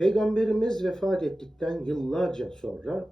Peygamberimiz vefat ettikten yıllarca sonra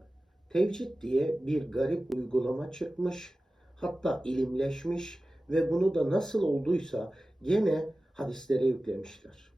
tevcid diye bir garip uygulama çıkmış. Hatta ilimleşmiş ve bunu da nasıl olduysa gene hadislere yüklemişler.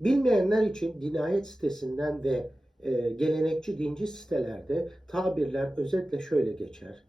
Bilmeyenler için dinayet sitesinden ve e, gelenekçi dinci sitelerde tabirler özetle şöyle geçer.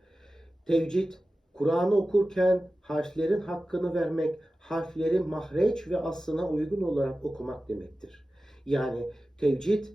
Tevcid, Kur'an'ı okurken harflerin hakkını vermek, harfleri mahreç ve aslına uygun olarak okumak demektir. Yani tevcid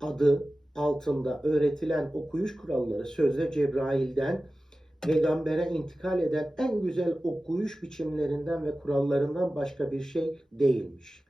adı altında öğretilen okuyuş kuralları sözde Cebrail'den peygambere intikal eden en güzel okuyuş biçimlerinden ve kurallarından başka bir şey değilmiş.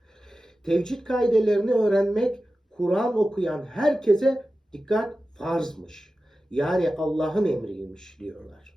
Tevcid kaidelerini öğrenmek Kur'an okuyan herkese dikkat farzmış. Yani Allah'ın emriymiş diyorlar.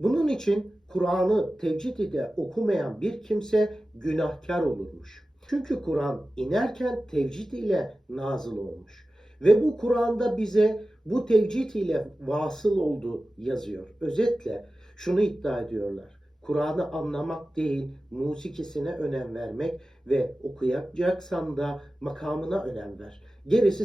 Bunun için Kur'an'ı tevcid ile okumayan bir kimse günahkar olurmuş. Çünkü Kur'an inerken tevcid ile nazıl olmuş. Ve bu Kur'an'da bize bu tevcid ile vasıl olduğu yazıyor. Özetle şunu iddia ediyorlar. Kur'an'ı anlamak değil, musikisine önem vermek ve okuyacaksan da makamına önem ver. Gerisi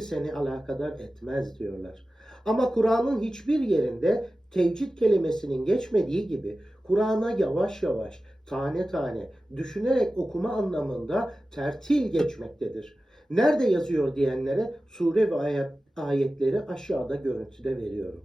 seni alakadar etmez diyorlar. Ama Kur'an'ın hiçbir yerinde tevcid kelimesinin geçmediği gibi Kur'an'a yavaş yavaş, tane tane, düşünerek okuma anlamında tertil geçmektedir. Nerede yazıyor diyenlere sure ve ayet, ayetleri aşağıda görüntüde veriyorum.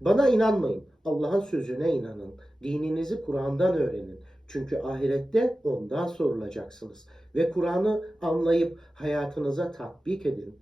Bana inanmayın, Allah'ın sözüne inanın. Dininizi Kur'an'dan öğrenin. Çünkü ahirette ondan sorulacaksınız. Ve Kur'an'ı anlayıp hayatınıza tatbik edin.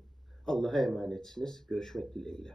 Allah'a emanetsiniz. Görüşmek dileğiyle.